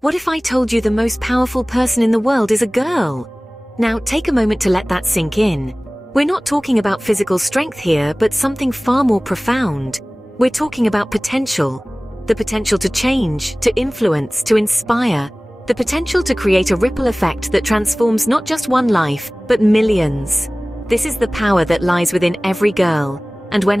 What if I told you the most powerful person in the world is a girl? Now take a moment to let that sink in. We're not talking about physical strength here, but something far more profound. We're talking about potential. The potential to change, to influence, to inspire. The potential to create a ripple effect that transforms not just one life, but millions. This is the power that lies within every girl, and when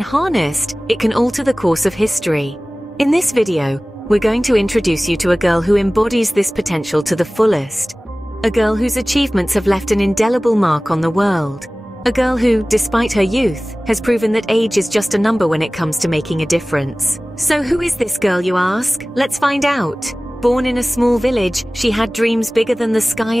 harnessed, it can alter the course of history. In this video, we're going to introduce you to a girl who embodies this potential to the fullest. A girl whose achievements have left an indelible mark on the world. A girl who, despite her youth, has proven that age is just a number when it comes to making a difference. So who is this girl, you ask? Let's find out. Born in a small village, she had dreams bigger than the sky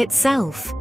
itself.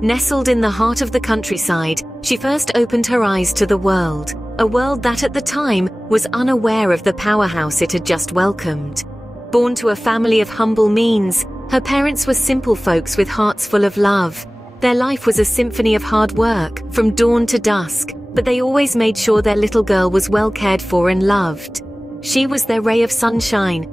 Nestled in the heart of the countryside, she first opened her eyes to the world, a world that at the time was unaware of the powerhouse it had just welcomed. Born to a family of humble means, her parents were simple folks with hearts full of love. Their life was a symphony of hard work, from dawn to dusk, but they always made sure their little girl was well cared for and loved. She was their ray of sunshine,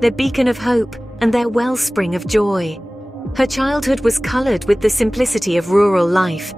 their beacon of hope, and their wellspring of joy. Her childhood was coloured with the simplicity of rural life.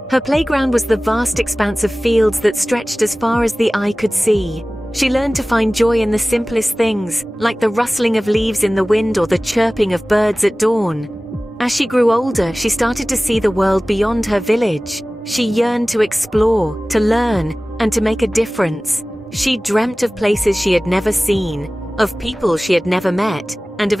Her playground was the vast expanse of fields that stretched as far as the eye could see. She learned to find joy in the simplest things, like the rustling of leaves in the wind or the chirping of birds at dawn. As she grew older, she started to see the world beyond her village. She yearned to explore, to learn, and to make a difference. She dreamt of places she had never seen, of people she had never met, and of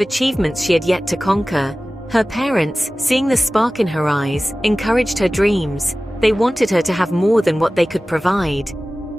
achievements she had yet to conquer. Her parents, seeing the spark in her eyes, encouraged her dreams. They wanted her to have more than what they could provide.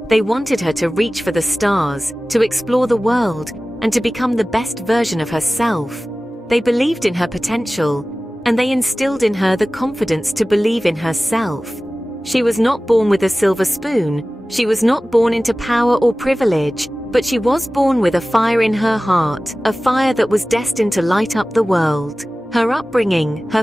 They wanted her to reach for the stars, to explore the world, and to become the best version of herself. They believed in her potential, and they instilled in her the confidence to believe in herself. She was not born with a silver spoon, she was not born into power or privilege, but she was born with a fire in her heart, a fire that was destined to light up the world. Her upbringing, her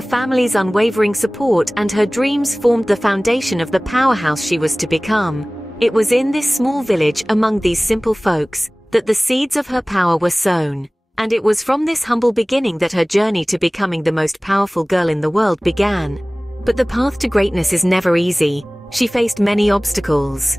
family's unwavering support, and her dreams formed the foundation of the powerhouse she was to become. It was in this small village among these simple folks that the seeds of her power were sown, and it was from this humble beginning that her journey to becoming the most powerful girl in the world began. But the path to greatness is never easy. She faced many obstacles.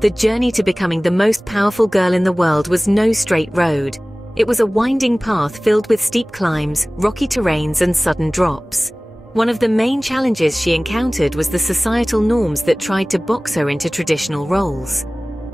The journey to becoming the most powerful girl in the world was no straight road. It was a winding path filled with steep climbs, rocky terrains, and sudden drops. One of the main challenges she encountered was the societal norms that tried to box her into traditional roles.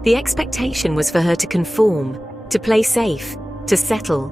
The expectation was for her to conform, to play safe, to settle,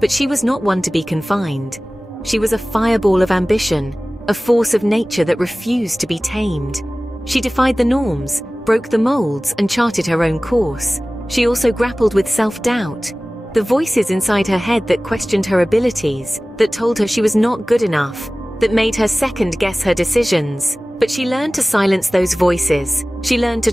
but she was not one to be confined. She was a fireball of ambition, a force of nature that refused to be tamed. She defied the norms, broke the molds, and charted her own course. She also grappled with self-doubt, the voices inside her head that questioned her abilities, that told her she was not good enough, that made her second guess her decisions. But she learned to silence those voices. She learned to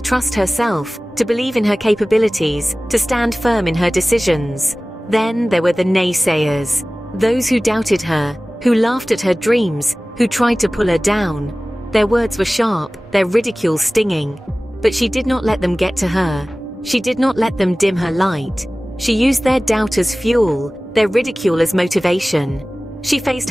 trust herself, to believe in her capabilities, to stand firm in her decisions. Then there were the naysayers, those who doubted her, who laughed at her dreams, who tried to pull her down. Their words were sharp, their ridicule stinging. But she did not let them get to her. She did not let them dim her light. She used their doubt as fuel, their ridicule as motivation. She faced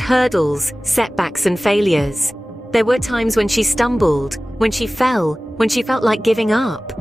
hurdles, setbacks, and failures. There were times when she stumbled, when she fell, when she felt like giving up.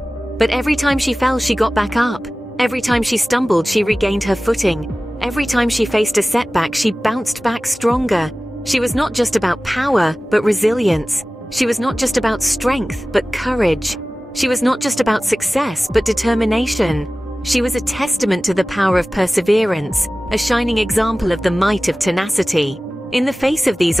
But every time she fell, she got back up. Every time she stumbled, she regained her footing. Every time she faced a setback, she bounced back stronger. She was not just about power, but resilience. She was not just about strength, but courage. She was not just about success, but determination. She was a testament to the power of perseverance, a shining example of the might of tenacity. In the face of these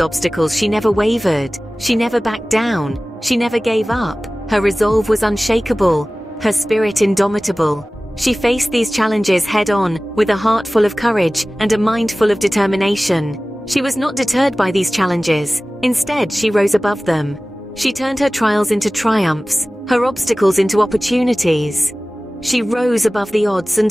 obstacles, she never wavered. She never backed down. She never gave up. Her resolve was unshakable, her spirit indomitable. She faced these challenges head on, with a heart full of courage and a mind full of determination. She was not deterred by these challenges. Instead, she rose above them. She turned her trials into triumphs, her obstacles into opportunities. She rose above the odds and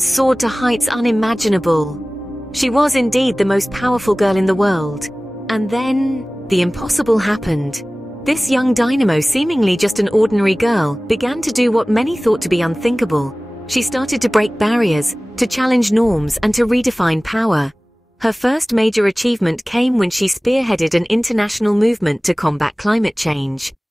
soared to heights unimaginable. She was indeed the most powerful girl in the world. And then, the impossible happened. This young dynamo, seemingly just an ordinary girl, began to do what many thought to be unthinkable. She started to break barriers, to challenge norms, and to redefine power. Her first major achievement came when she spearheaded an international movement to combat climate change.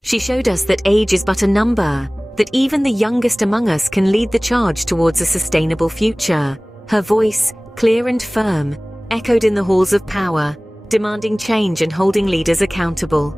She showed us that age is but a number, that even the youngest among us can lead the charge towards a sustainable future. Her voice, clear and firm, echoed in the halls of power, demanding change and holding leaders accountable.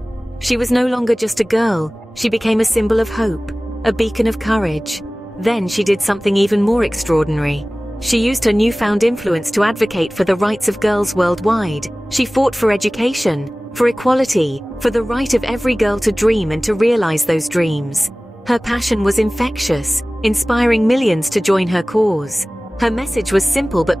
She was no longer just a girl, she became a symbol of hope, a beacon of courage. Then she did something even more extraordinary. She used her newfound influence to advocate for the rights of girls worldwide. She fought for education, for equality, for the right of every girl to dream and to realize those dreams. Her passion was infectious, inspiring millions to join her cause. Her message was simple but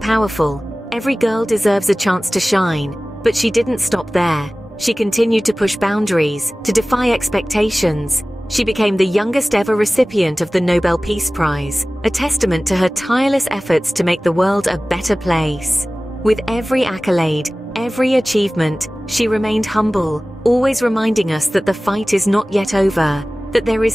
powerful. Every girl deserves a chance to shine, but she didn't stop there. She continued to push boundaries, to defy expectations, she became the youngest ever recipient of the Nobel Peace Prize, a testament to her tireless efforts to make the world a better place. With every accolade, every achievement, she remained humble, always reminding us that the fight is not yet over, that there is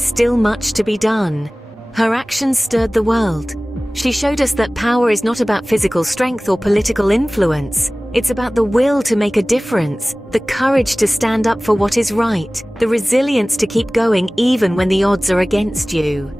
still much to be done. Her actions stirred the world. She showed us that power is not about physical strength or political influence. It's about the will to make a difference, the courage to stand up for what is right, the resilience to keep going even when the odds are against you.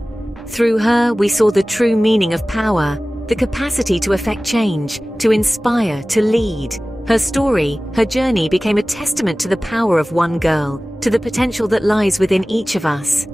Through her, we saw the true meaning of power, the capacity to effect change, to inspire, to lead. Her story, her journey became a testament to the power of one girl, to the potential that lies within each of us.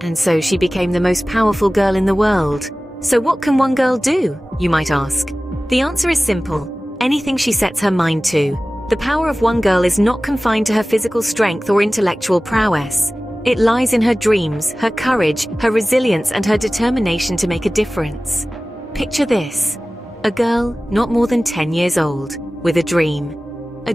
And so she became the most powerful girl in the world. So what can one girl do, you might ask? The answer is simple anything she sets her mind to. The power of one girl is not confined to her physical strength or intellectual prowess. It lies in her dreams, her courage, her resilience, and her determination to make a difference. Picture this a girl not more than 10 years old, with a dream. A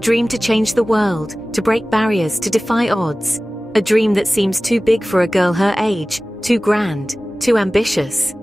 dream to change the world, to break barriers, to defy odds. A dream that seems too big for a girl her age, too grand, too ambitious.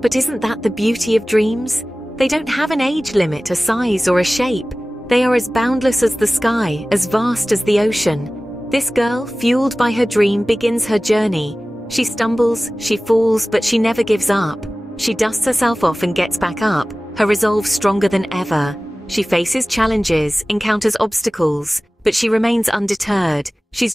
But isn't that the beauty of dreams? They don't have an age limit, a size, or a shape. They are as boundless as the sky, as vast as the ocean. This girl, fueled by her dream, begins her journey. She stumbles, she falls, but she never gives up. She dusts herself off and gets back up, her resolve stronger than ever. She faces challenges, encounters obstacles, but she remains undeterred. She's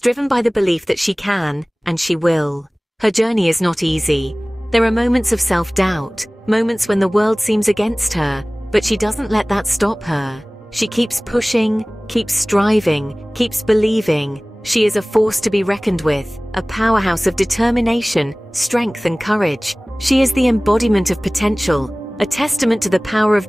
driven by the belief that she can, and she will. Her journey is not easy. There are moments of self-doubt, moments when the world seems against her, but she doesn't let that stop her. She keeps pushing, keeps striving, keeps believing. She is a force to be reckoned with, a powerhouse of determination, strength and courage. She is the embodiment of potential, a testament to the power of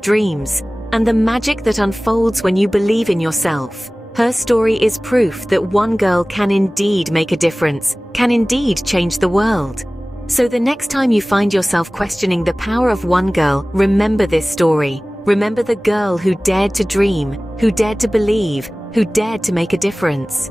dreams, and the magic that unfolds when you believe in yourself. Her story is proof that one girl can indeed make a difference, can indeed change the world. So the next time you find yourself questioning the power of one girl, remember this story. Remember the girl who dared to dream, who dared to believe, who dared to make a difference.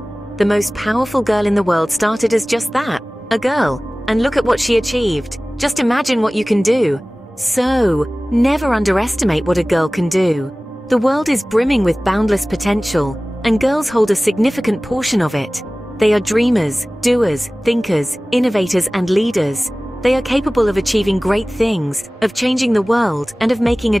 The most powerful girl in the world started as just that, a girl. And look at what she achieved. Just imagine what you can do. So, never underestimate what a girl can do. The world is brimming with boundless potential, and girls hold a significant portion of it. They are dreamers, doers, thinkers, innovators, and leaders. They are capable of achieving great things, of changing the world, and of making a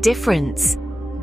difference.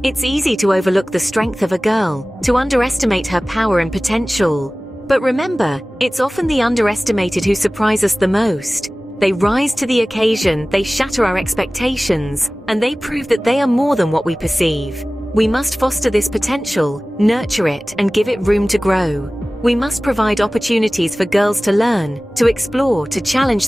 It's easy to overlook the strength of a girl, to underestimate her power and potential. But remember, it's often the underestimated who surprise us the most. They rise to the occasion, they shatter our expectations, and they prove that they are more than what we perceive. We must foster this potential, nurture it, and give it room to grow. We must provide opportunities for girls to learn, to explore, to challenge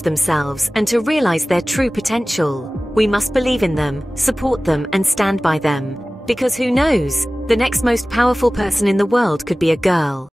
themselves, and to realize their true potential. We must believe in them, support them, and stand by them. Because who knows, the next most powerful person in the world could be a girl.